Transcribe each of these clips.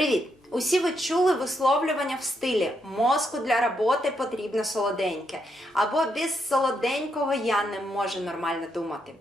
Привіт! Усі ви чули висловлювання в стилі мозку для роботи потрібно солоденьке, або без солоденького я не можу нормально думати.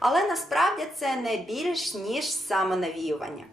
Але насправді це не більш ніж самонавіювання.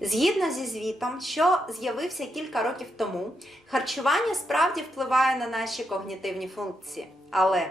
Згідно зі звітом, що з'явився кілька років тому, харчування справді впливає на наші когнітивні функції. Але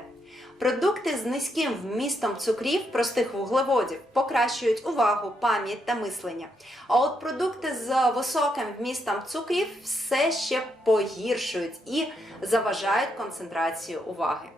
продукти з низьким вмістом цукрів, простих вуглеводів, покращують увагу, пам'ять та мислення. А от продукти з високим вмістом цукрів все ще погіршують і заважають концентрацію уваги.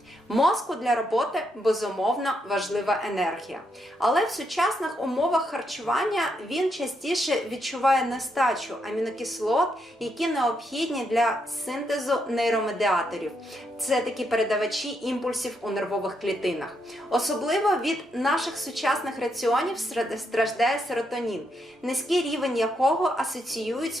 Мозку для роботи безумовно важлива енергія, але в сучасних умовах харчування він частіше відчуває нестачу амінокислот, які необхідні для синтезу нейромедіаторів. Це такі передавачі імпульсів у нервових клітинах. Особливо від наших сучасних раціонів страждає серотонін, низький рівень якого асоціюють з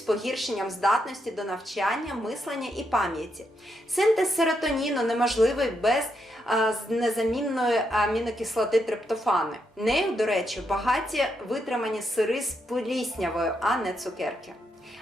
погіршенням здатності до навчання, мислення і пам'яті. Синтез серотоніну неможливий без з незамінної амінокислоти триптофани. Нею, до речі, багаті витримані сири з пліснявою, а не цукерки.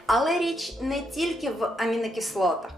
Але річ не тільки в амінокислотах.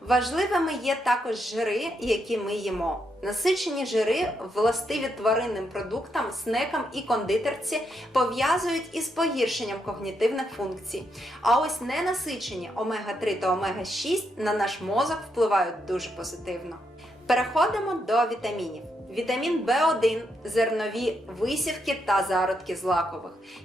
Важливими є також жири, які ми їмо. Насичені жири, властиві тваринним продуктам, снекам і кондитерці, пов'язують із погіршенням когнітивних функцій. А ось ненасичені омега-3 та омега-6 на наш мозок впливають дуже позитивно. Переходимо до вітамінів. Вітамін В1 зернові висівки та зародки злакових.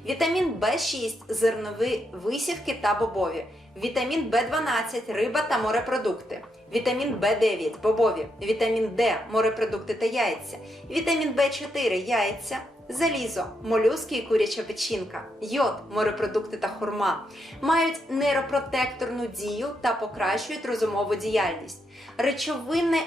Вітамін В6 зернові висівки та бобові. Вітамін В12 риба та морепродукти. Вітамін В9 бобові. Вітамін Д морепродукти та яйця. Вітамін В4 яйця. Залізо, молюски і куряча печінка, йод, морепродукти та хурма мають нейропротекторну дію та покращують розумову діяльність. Речовини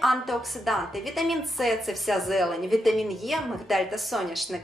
антиоксиданти, вітамін С це вся зелень, вітамін Е, мигдаль та соняшник,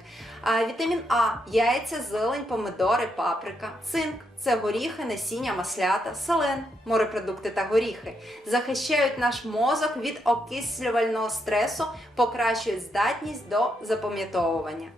вітамін А, яйця, зелень, помидори, паприка, цинк це горіхи, насіння, маслята, селен, морепродукти та горіхи. Захищають наш мозок від окислювального стресу, покращують здатність до запам'ятовування.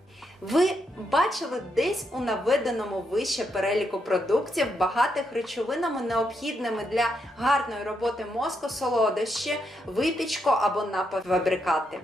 Ви бачили десь у наведеному вище переліку продуктів багатих речовинами, необхідними для гарної роботи мозку, солодощі, випічку або напівфабрикати.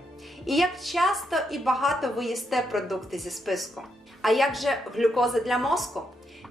І як часто і багато ви їсте продукти зі списку. А як же глюкоза для мозку?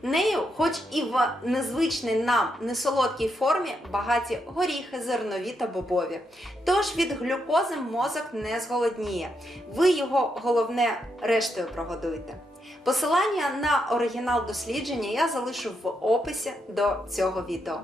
Нею, хоч і в незвичній нам несолодкій формі, багаті горіхи, зернові та бобові. Тож від глюкози мозок не зголодніє. Ви його головне рештою прогодуйте. Посилання на оригінал дослідження я залишу в описі до цього відео.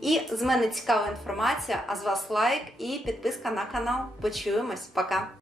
І з мене цікава інформація, а з вас лайк і підписка на канал. Почуємось, пока!